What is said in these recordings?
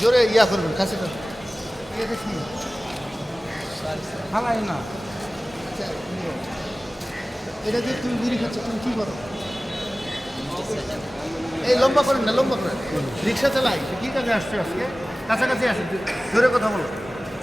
জোরে ইয়া করবেন কাছে? হালাই না। এটা যে তুমি বিড়ি খাচ্ছ তুমি কি করো? এই লম্বা করেন না লম্বা করেন। রিক্সা চালাই কি কাজে আসছে আজকে? কাছাকাছি আসে জোরে কথা বলো।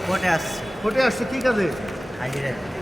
কোটে আসছে। কোটে আসছে কি কাজে?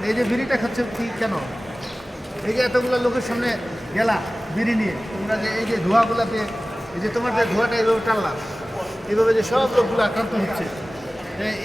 এই যে বিড়িটা খাচ্ছে কি কেন? এই যে এতগুলো লোকের সামনে গেলা বিড়ি নিয়ে তোমরা যে এই যে ধোঁয়াগুলাতে এই যে তোমার যে ধোঁয়াটা এইভাবে টানলাম এইভাবে যে সব লোকগুলো আক্রান্ত হচ্ছে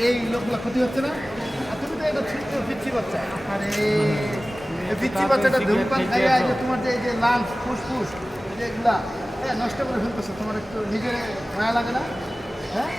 এই লোকগুলো ক্ষতি হচ্ছে না? তুমি তো এটা পিচ্ছি বাচ্চা। আরে, এই পিচ্ছি বাচ্চাটা ধূমপান খাইয়া এই যে তোমার যে, এই যে লাঞ্চ ফুসফুস এগুলা হ্যাঁ নষ্ট করে ফেলতেছো। তোমার একটু নিজের মায়া লাগে না? হ্যাঁ?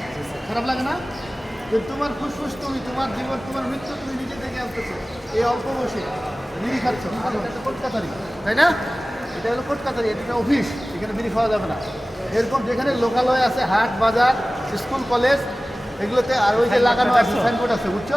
খারাপ লাগে না? যে তোমার ফুসফুস তুমি, তোমার জীবন, তোমার মৃত্যু তুমি নিজে থেকে আনতেছো। এই অল্প বসে বিড়ি খাচ্ছ। আর এটা তো তাই না? এটা হলো কোটকাতারি এটা অফিস, এখানে বিড়ি খাওয়া যাবে না। এরকম যেখানে লোকালয় আছে হাট বাজার স্কুল কলেজ এগুলোতে আর ওই যে লাগানো আছে সাইনবোর্ড আছে বুঝছ?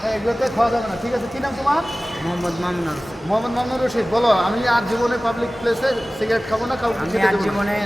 হ্যাঁ এগুলোতে খাওয়া যাবে না। ঠিক আছে কি নাম তোমার? মোহাম্মদ মামুন মোহাম্মদ মামুন রশিদ বলো আমি আর জীবনে পাবলিক প্লেসে সিগারেট খাব না কাউকে আমি খেতে আর দেবো জীবনে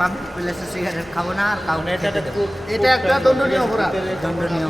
পাবলিক প্লেসে সিগারেট খাব না আর কাউকে খেতে দেবো এটা একটা দণ্ডনীয় অপরাধ। দণ্ডনীয়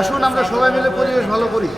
আসুন আমরা সবাই মিলে পরিবেশ ভালো করি।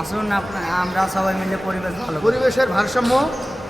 আসুন আপনার আমরা সবাই মিলে পরিবেশ ভালো পরিবেশের ভারসাম্য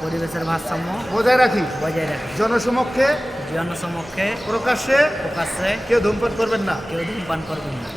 পরিবেশের ভারসাম্য বজায় রাখি। বজায় রাখি। জনসমক্ষে জনসমক্ষে প্রকাশ্যে প্রকাশ্যে কেউ ধূমপান করবেন না। কেউ ধূমপান করবেন না।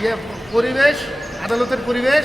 ইয়ে পরিবেশ আদালতের পরিবেশ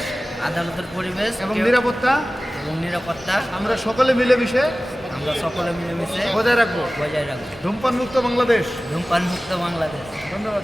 আদালতের পরিবেশ এবং নিরাপত্তা এবং নিরাপত্তা আমরা সকলে মিলেমিশে আমরা সকলে মিলেমিশে বজায় রাখব। বজায় রাখব। ধূমপান মুক্ত বাংলাদেশ। ধূমপান মুক্ত বাংলাদেশ ধন্যবাদ।